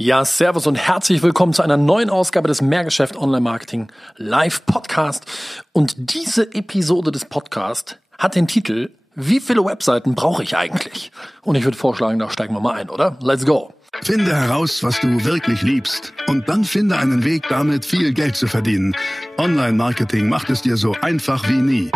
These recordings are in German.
Ja, servus und herzlich willkommen zu einer neuen Ausgabe des Mehrgeschäft Online Marketing Live Podcast. Und diese Episode des Podcasts hat den Titel Wie viele Webseiten brauche ich eigentlich? Und ich würde vorschlagen, da steigen wir mal ein, oder? Let's go. Finde heraus, was du wirklich liebst und dann finde einen Weg, damit viel Geld zu verdienen. Online Marketing macht es dir so einfach wie nie.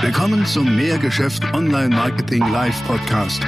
Willkommen zum Mehrgeschäft Online Marketing Live Podcast.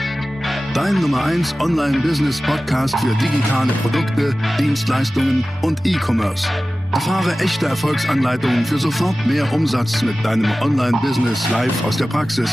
Dein Nummer 1 Online-Business-Podcast für digitale Produkte, Dienstleistungen und E-Commerce. Erfahre echte Erfolgsanleitungen für sofort mehr Umsatz mit deinem Online-Business live aus der Praxis.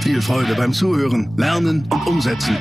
Viel Freude beim Zuhören, Lernen und Umsetzen.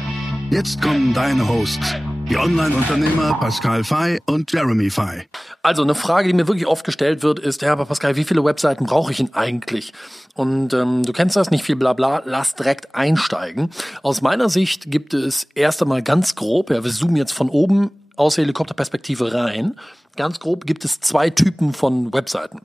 Jetzt kommen deine Hosts, die Online-Unternehmer Pascal Fay und Jeremy Fay. Also eine Frage, die mir wirklich oft gestellt wird, ist, Herr Pascal, wie viele Webseiten brauche ich denn eigentlich? Und ähm, du kennst das, nicht viel Blabla, lass direkt einsteigen. Aus meiner Sicht gibt es erst einmal ganz grob, ja, wir zoomen jetzt von oben aus der Helikopterperspektive rein, ganz grob gibt es zwei Typen von Webseiten.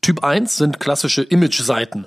Typ 1 sind klassische Image-Seiten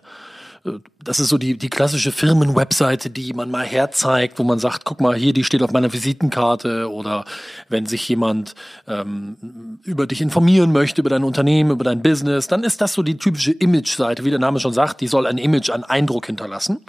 das ist so die, die klassische Firmenwebseite, die man mal herzeigt, wo man sagt, guck mal, hier, die steht auf meiner Visitenkarte oder wenn sich jemand ähm, über dich informieren möchte, über dein Unternehmen, über dein Business, dann ist das so die typische Image-Seite, wie der Name schon sagt, die soll ein Image, einen Eindruck hinterlassen.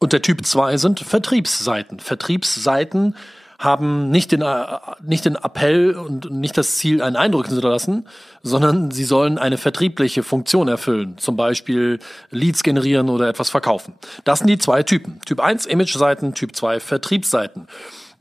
Und der Typ 2 sind Vertriebsseiten. Vertriebsseiten haben nicht den, äh, nicht den Appell und nicht das Ziel, einen Eindruck zu hinterlassen, sondern sie sollen eine vertriebliche Funktion erfüllen. Zum Beispiel Leads generieren oder etwas verkaufen. Das sind die zwei Typen. Typ 1 Image-Seiten, Typ 2 Vertriebsseiten.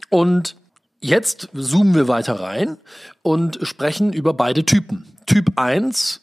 Und jetzt zoomen wir weiter rein und sprechen über beide Typen. Typ 1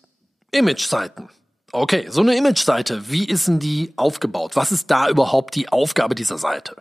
Image-Seiten. Okay, so eine Image-Seite, wie ist denn die aufgebaut? Was ist da überhaupt die Aufgabe dieser Seite?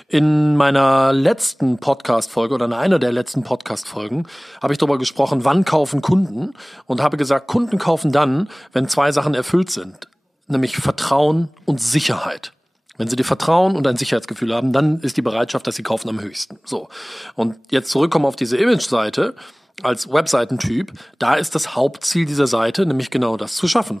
In meiner letzten Podcast-Folge oder in einer der letzten Podcast-Folgen habe ich darüber gesprochen, wann kaufen Kunden und habe gesagt, Kunden kaufen dann, wenn zwei Sachen erfüllt sind, nämlich Vertrauen und Sicherheit. Wenn sie dir vertrauen und ein Sicherheitsgefühl haben, dann ist die Bereitschaft, dass sie kaufen, am höchsten. So. Und jetzt zurückkommen auf diese Image-Seite als Webseitentyp, da ist das Hauptziel dieser Seite nämlich genau das zu schaffen,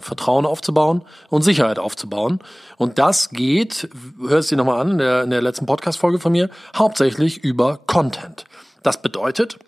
Vertrauen aufzubauen und Sicherheit aufzubauen. Und das geht, hör es dir nochmal an, in der, in der letzten Podcast-Folge von mir, hauptsächlich über Content. Das bedeutet,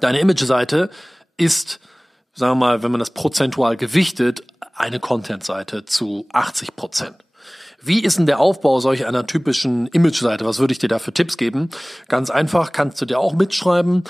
deine Image-Seite ist, sagen wir mal, wenn man das prozentual gewichtet, eine Content-Seite zu 80 Prozent. Wie ist denn der Aufbau solch einer typischen Image-Seite? Was würde ich dir da für Tipps geben? Ganz einfach, kannst du dir auch mitschreiben.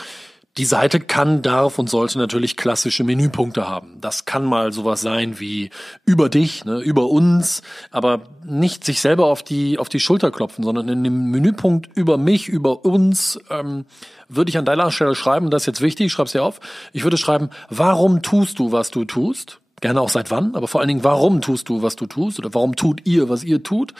Die Seite kann, darf und sollte natürlich klassische Menüpunkte haben. Das kann mal sowas sein wie über dich, ne, über uns, aber nicht sich selber auf die, auf die Schulter klopfen, sondern in dem Menüpunkt über mich, über uns, ähm, würde ich an deiner Stelle schreiben, das ist jetzt wichtig, schreib's dir auf, ich würde schreiben, warum tust du, was du tust? Gerne auch seit wann, aber vor allen Dingen, warum tust du, was du tust? Oder warum tut ihr, was ihr tut?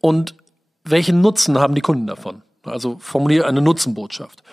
Und welchen Nutzen haben die Kunden davon? Also formuliere eine Nutzenbotschaft.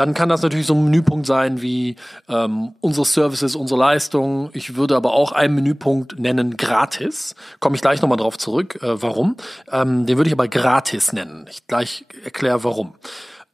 Dann kann das natürlich so ein Menüpunkt sein wie ähm, unsere Services, unsere Leistungen. Ich würde aber auch einen Menüpunkt nennen gratis. Komme ich gleich nochmal drauf zurück, äh, warum. Ähm, den würde ich aber gratis nennen. Ich gleich erkläre warum.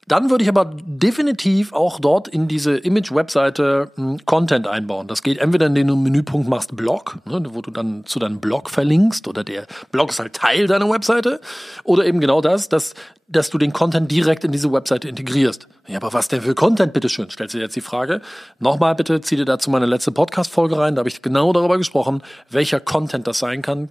Dann würde ich aber definitiv auch dort in diese Image-Webseite hm, Content einbauen. Das geht entweder, indem du einen Menüpunkt machst Blog, ne, wo du dann zu deinem Blog verlinkst oder der Blog ist halt Teil deiner Webseite. Oder eben genau das, dass, dass du den Content direkt in diese Webseite integrierst. Ja, aber was denn für Content, bitteschön? Stellst du dir jetzt die Frage. Nochmal bitte, zieh dir dazu meine letzte Podcast-Folge rein. Da habe ich genau darüber gesprochen, welcher Content das sein kann.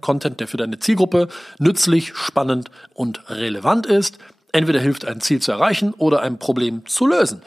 Content, der für deine Zielgruppe nützlich, spannend und relevant ist entweder hilft, ein Ziel zu erreichen oder ein Problem zu lösen.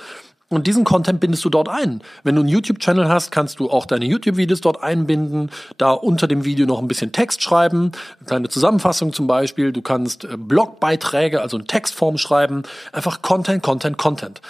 Und diesen Content bindest du dort ein. Wenn du einen YouTube-Channel hast, kannst du auch deine YouTube-Videos dort einbinden, da unter dem Video noch ein bisschen Text schreiben, eine kleine Zusammenfassung zum Beispiel. Du kannst äh, Blogbeiträge, also in Textform schreiben. Einfach Content, Content, Content.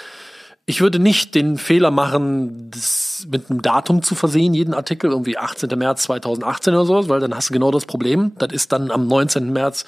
Ich würde nicht den Fehler machen, das mit einem Datum zu versehen, jeden Artikel, irgendwie 18. März 2018 oder so, weil dann hast du genau das Problem. Das ist dann am 19. März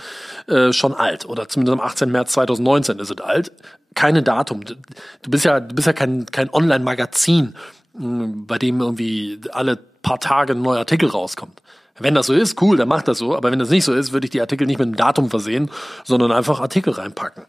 äh, schon alt oder zumindest am 18. März 2019 ist es alt. Keine Datum. Du bist ja, du bist ja kein, kein Online-Magazin, bei dem irgendwie alle paar Tage ein neuer Artikel rauskommt. Wenn das so ist, cool, dann macht das so. Aber wenn das nicht so ist, würde ich die Artikel nicht mit einem Datum versehen, sondern einfach Artikel reinpacken,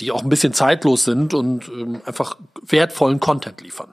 die auch ein bisschen zeitlos sind und ähm, einfach wertvollen Content liefern.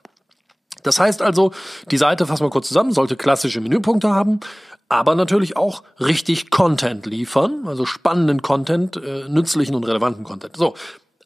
Das heißt also, die Seite, fassen wir kurz zusammen, sollte klassische Menüpunkte haben, aber natürlich auch richtig Content liefern, also spannenden Content, äh, nützlichen und relevanten Content. So,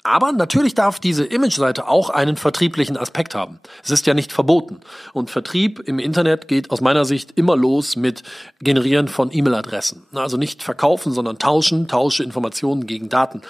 Aber natürlich darf diese Image-Seite auch einen vertrieblichen Aspekt haben. Es ist ja nicht verboten. Und Vertrieb im Internet geht aus meiner Sicht immer los mit Generieren von E-Mail-Adressen. Also nicht verkaufen, sondern tauschen, tausche Informationen gegen Daten.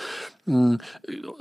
Hm,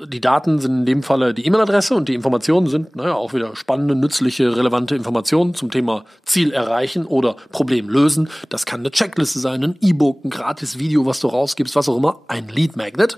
die Daten sind in dem Falle die E-Mail-Adresse und die Informationen sind naja, auch wieder spannende, nützliche, relevante Informationen zum Thema Ziel erreichen oder Problem lösen. Das kann eine Checkliste sein, ein E-Book, ein gratis Video, was du rausgibst, was auch immer, ein Lead Magnet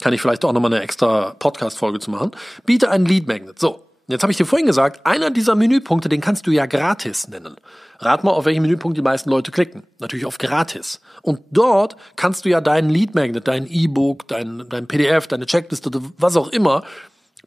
kann ich vielleicht auch nochmal eine extra Podcast-Folge zu machen. Biete einen Lead Magnet. So. Jetzt habe ich dir vorhin gesagt, einer dieser Menüpunkte, den kannst du ja gratis nennen. Rat mal, auf welchen Menüpunkt die meisten Leute klicken. Natürlich auf gratis. Und dort kannst du ja deinen Lead Magnet, dein E-Book, dein, dein PDF, deine Checkliste, was auch immer,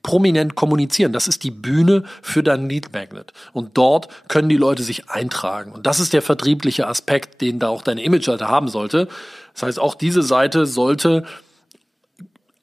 prominent kommunizieren. Das ist die Bühne für deinen Lead Magnet. Und dort können die Leute sich eintragen. Und das ist der vertriebliche Aspekt, den da auch deine Image-Seite haben sollte. Das heißt, auch diese Seite sollte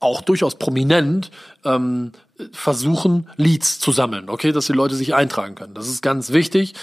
auch durchaus prominent ähm, versuchen, Leads zu sammeln, okay, dass die Leute sich eintragen können. Das ist ganz wichtig.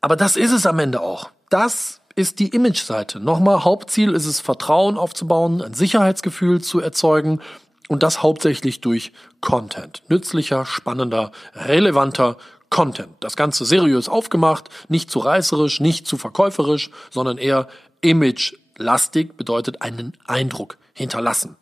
Aber das ist es am Ende auch. Das ist die Image-Seite. Nochmal, Hauptziel ist es, Vertrauen aufzubauen, ein Sicherheitsgefühl zu erzeugen und das hauptsächlich durch Content. Nützlicher, spannender, relevanter Content. Das Ganze seriös aufgemacht, nicht zu reißerisch, nicht zu verkäuferisch, sondern eher image-lastig, bedeutet einen Eindruck hinterlassen.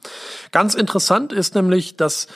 Ganz interessant ist nämlich, dass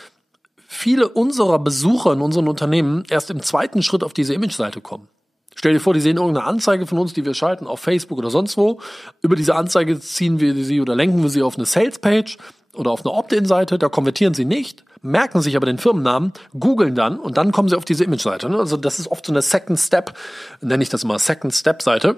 viele unserer Besucher in unseren Unternehmen erst im zweiten Schritt auf diese Image-Seite kommen. Stell dir vor, die sehen irgendeine Anzeige von uns, die wir schalten auf Facebook oder sonst wo. Über diese Anzeige ziehen wir sie oder lenken wir sie auf eine Sales-Page oder auf eine Opt-in-Seite. Da konvertieren sie nicht, merken sich aber den Firmennamen, googeln dann und dann kommen sie auf diese Image-Seite. Also das ist oft so eine Second Step, nenne ich das mal Second Step-Seite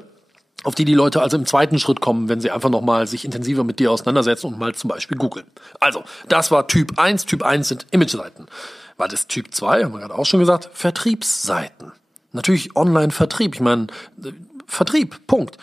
auf die die Leute also im zweiten Schritt kommen, wenn sie einfach nochmal sich intensiver mit dir auseinandersetzen und mal zum Beispiel googeln. Also, das war Typ 1. Typ 1 sind Image-Seiten. Was ist Typ 2? Haben wir gerade auch schon gesagt. Vertriebsseiten. Natürlich Online-Vertrieb. Ich meine, Vertrieb, Punkt.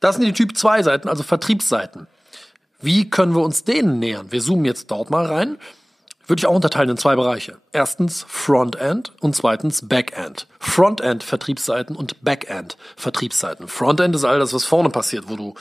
Das sind die Typ 2 Seiten, also Vertriebsseiten. Wie können wir uns denen nähern? Wir zoomen jetzt dort mal rein würde ich auch unterteilen in zwei Bereiche. Erstens Frontend und zweitens Backend. Frontend Vertriebsseiten und Backend Vertriebsseiten. Frontend ist all das, was vorne passiert, wo du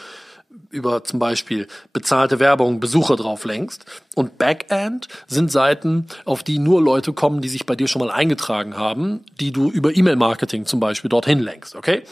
über zum Beispiel bezahlte Werbung Besucher drauf lenkst. Und Backend sind Seiten, auf die nur Leute kommen, die sich bei dir schon mal eingetragen haben, die du über E-Mail-Marketing zum Beispiel dorthin lenkst, okay?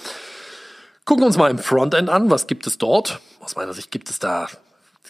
Gucken wir uns mal im Frontend an. Was gibt es dort? Aus meiner Sicht gibt es da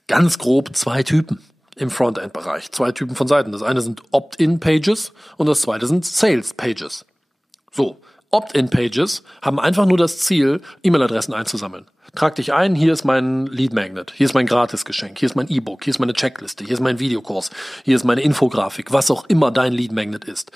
ganz grob zwei Typen im Frontend-Bereich. Zwei Typen von Seiten. Das eine sind Opt-in-Pages und das zweite sind Sales-Pages. So, Opt-in-Pages haben einfach nur das Ziel, E-Mail-Adressen einzusammeln. Trag dich ein, hier ist mein Lead Magnet, hier ist mein Gratisgeschenk, hier ist mein E-Book, hier ist meine Checkliste, hier ist mein Videokurs, hier ist meine Infografik, was auch immer dein Lead Magnet ist.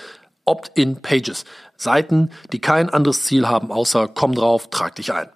Opt-in Pages. Seiten, die kein anderes Ziel haben, außer komm drauf, trag dich ein.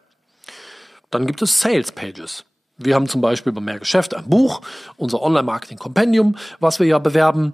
Dann gibt es Sales Pages. Wir haben zum Beispiel bei Mehr Geschäft ein Buch, unser Online-Marketing-Kompendium, was wir ja bewerben,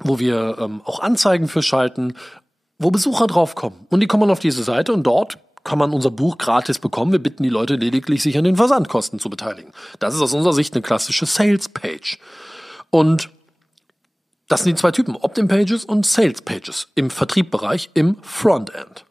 wo wir ähm, auch Anzeigen für schalten, wo Besucher draufkommen. Und die kommen auf diese Seite und dort kann man unser Buch gratis bekommen. Wir bitten die Leute lediglich, sich an den Versandkosten zu beteiligen. Das ist aus unserer Sicht eine klassische Sales-Page. Und das sind die zwei Typen, Opt-in-Pages und Sales-Pages im Vertriebbereich im Frontend.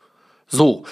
So,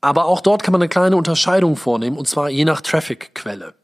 aber auch dort kann man eine kleine Unterscheidung vornehmen, und zwar je nach Traffic-Quelle.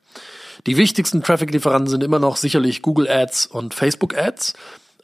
Die wichtigsten Traffic-Lieferanten sind immer noch sicherlich Google Ads und Facebook Ads.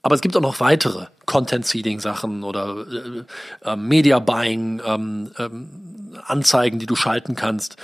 Aber es gibt auch noch weitere Content-Seeding-Sachen oder äh, äh, Media-Buying, ähm, ähm, Anzeigen, die du schalten kannst.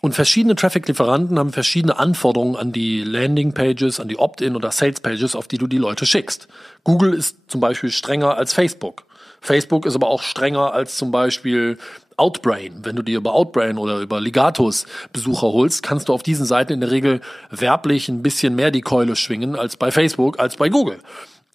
Und verschiedene Traffic-Lieferanten haben verschiedene Anforderungen an die Landing-Pages, an die Opt-in oder Sales-Pages, auf die du die Leute schickst. Google ist zum Beispiel strenger als Facebook. Facebook ist aber auch strenger als zum Beispiel Outbrain. Wenn du dir über Outbrain oder über Ligatus Besucher holst, kannst du auf diesen Seiten in der Regel werblich ein bisschen mehr die Keule schwingen als bei Facebook, als bei Google.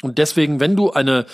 Und deswegen, wenn du eine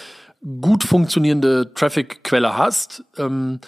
gut funktionierende Traffic-Quelle hast, ähm,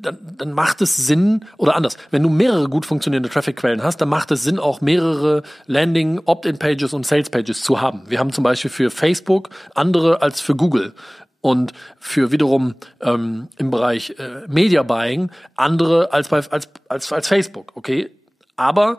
dann, dann macht es Sinn, oder anders, wenn du mehrere gut funktionierende Traffic-Quellen hast, dann macht es Sinn, auch mehrere Landing, Opt-in-Pages und Sales-Pages zu haben. Wir haben zum Beispiel für Facebook andere als für Google und für wiederum ähm, im Bereich äh, Media Buying andere als bei als als als Facebook, okay? Aber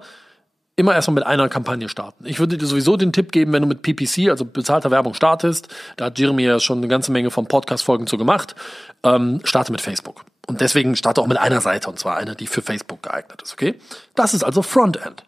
immer erstmal mit einer Kampagne starten. Ich würde dir sowieso den Tipp geben, wenn du mit PPC, also bezahlter Werbung startest, da hat Jeremy ja schon eine ganze Menge von Podcast-Folgen zu gemacht, ähm, starte mit Facebook. Und deswegen starte auch mit einer Seite, und zwar einer, die für Facebook geeignet ist, okay? Das ist also Frontend.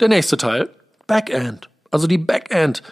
Der nächste Teil, Backend. Also die Backend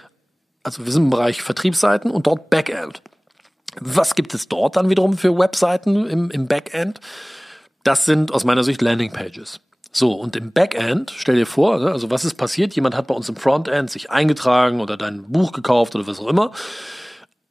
Also wir sind im Bereich Vertriebsseiten und dort Backend. Was gibt es dort dann wiederum für Webseiten im, im Backend? Das sind aus meiner Sicht Landingpages. So, und im Backend, stell dir vor, ne, also was ist passiert? Jemand hat bei uns im Frontend sich eingetragen oder dein Buch gekauft oder was auch immer.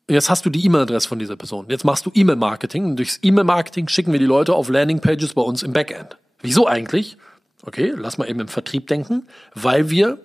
Jetzt hast du die E-Mail-Adresse von dieser Person. Jetzt machst du E-Mail-Marketing und durchs E-Mail-Marketing schicken wir die Leute auf Landingpages bei uns im Backend. Wieso eigentlich? Okay, lass mal eben im Vertrieb denken, weil wir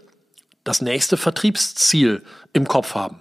das nächste Vertriebsziel im Kopf haben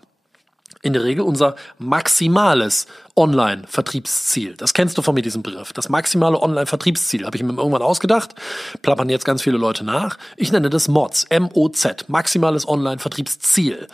in der Regel unser maximales Online-Vertriebsziel. Das kennst du von mir, diesen Begriff. Das maximale Online-Vertriebsziel habe ich mir irgendwann ausgedacht. Plappern jetzt ganz viele Leute nach. Ich nenne das MOZ, M-O-Z, maximales Online-Vertriebsziel.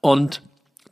Und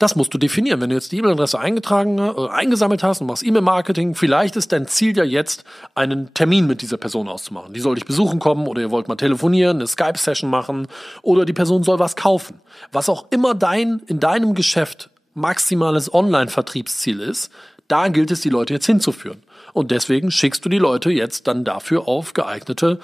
das musst du definieren. Wenn du jetzt die E-Mail-Adresse eingetragen, äh, eingesammelt hast und machst E-Mail-Marketing, vielleicht ist dein Ziel ja jetzt, einen Termin mit dieser Person auszumachen. Die soll dich besuchen kommen oder ihr wollt mal telefonieren, eine Skype-Session machen oder die Person soll was kaufen. Was auch immer dein, in deinem Geschäft maximales Online-Vertriebsziel ist, da gilt es, die Leute jetzt hinzuführen. Und deswegen schickst du die Leute jetzt dann dafür auf geeignete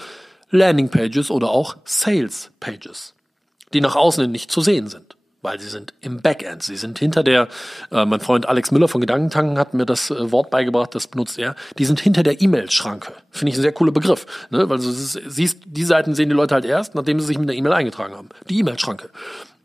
Landing-Pages oder auch Sales-Pages, die nach außen nicht zu sehen sind weil sie sind im Backend. Sie sind hinter der, äh, mein Freund Alex Müller von Gedankentanken hat mir das äh, Wort beigebracht, das benutzt er, die sind hinter der E-Mail-Schranke. Finde ich ein sehr cooler Begriff, ne? weil du siehst, die Seiten sehen die Leute halt erst, nachdem sie sich mit der E-Mail eingetragen haben. Die E-Mail-Schranke.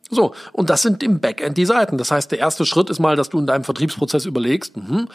So, und das sind im Backend die Seiten. Das heißt, der erste Schritt ist mal, dass du in deinem Vertriebsprozess überlegst, mh,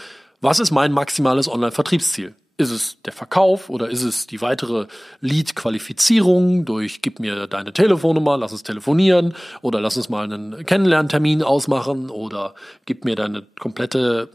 was ist mein maximales Online-Vertriebsziel? Ist es der Verkauf oder ist es die weitere Lead-Qualifizierung durch gib mir deine Telefonnummer, lass uns telefonieren oder lass uns mal einen Kennenlerntermin ausmachen oder gib mir deine komplette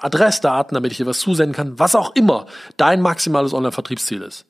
Adressdaten, damit ich dir was zusenden kann, was auch immer dein maximales Online-Vertriebsziel ist.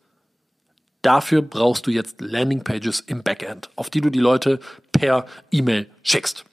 Dafür brauchst du jetzt Landingpages im Backend, auf die du die Leute per E-Mail schickst.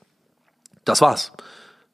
Das war's.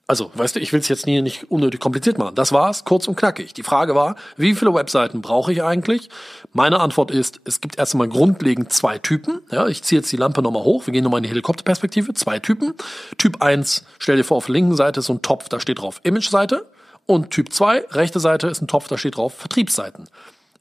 Also, weißt du, ich will es jetzt nie nicht unnötig kompliziert machen. Das war's, kurz und knackig. Die Frage war, wie viele Webseiten brauche ich eigentlich? Meine Antwort ist, es gibt erst einmal grundlegend zwei Typen. Ja, ich ziehe jetzt die Lampe nochmal hoch. Wir gehen nochmal in die Helikopterperspektive. Zwei Typen. Typ 1, stell dir vor, auf der linken Seite ist so ein Topf, da steht drauf Image-Seite. Und Typ 2, rechte Seite ist ein Topf, da steht drauf Vertriebsseiten.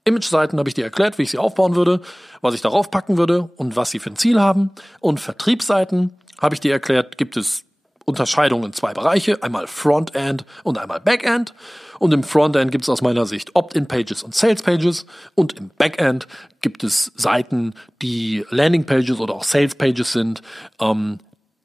Image-Seiten habe ich dir erklärt, wie ich sie aufbauen würde, was ich darauf packen würde und was sie für ein Ziel haben. Und Vertriebsseiten habe ich dir erklärt, gibt es Unterscheidungen in zwei Bereiche, einmal Frontend und einmal Backend. Und im Frontend gibt es aus meiner Sicht Opt-in-Pages und Sales-Pages und im Backend gibt es Seiten, die Landing-Pages oder auch Sales-Pages sind. Ähm,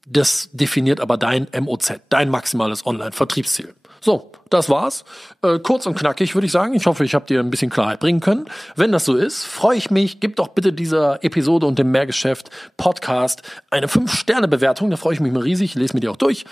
das definiert aber dein MOZ, dein maximales Online-Vertriebsziel. So, das war's. Äh, kurz und knackig würde ich sagen. Ich hoffe, ich habe dir ein bisschen Klarheit bringen können. Wenn das so ist, freue ich mich. Gib doch bitte dieser Episode und dem Mehrgeschäft Podcast eine 5-Sterne-Bewertung. Da freue ich mich mal riesig. lese mir die auch durch.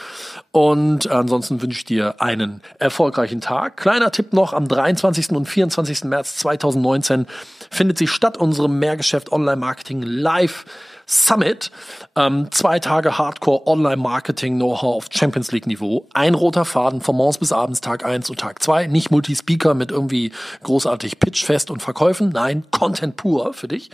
Und ansonsten wünsche ich dir einen erfolgreichen Tag. Kleiner Tipp noch, am 23. und 24. März 2019 findet sich statt unserem Mehrgeschäft Online Marketing live Summit. Ähm, zwei Tage Hardcore Online-Marketing Know-how auf Champions League Niveau. Ein roter Faden von morgens bis abends Tag eins und Tag zwei. Nicht Multi-Speaker mit irgendwie großartig Pitchfest und Verkäufen. Nein, Content pur für dich.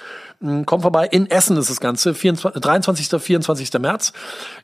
Mm, komm vorbei. In Essen ist das Ganze. 24, 23. 24. März.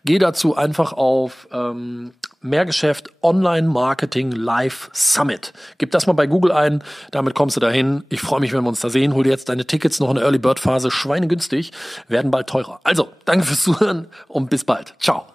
Geh dazu einfach auf ähm, Mehrgeschäft Online Marketing Live Summit. Gib das mal bei Google ein, damit kommst du dahin. Ich freue mich, wenn wir uns da sehen. Hol dir jetzt deine Tickets noch in der Early Bird Phase, schweinegünstig, werden bald teurer. Also, danke fürs Zuhören und bis bald. Ciao.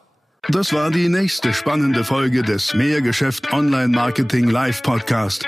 Das war die nächste spannende Folge des Mehrgeschäft Online Marketing Live Podcast.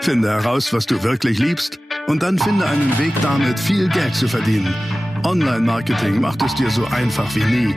Finde heraus, was du wirklich liebst und dann finde einen Weg damit, viel Geld zu verdienen. Online Marketing macht es dir so einfach wie nie.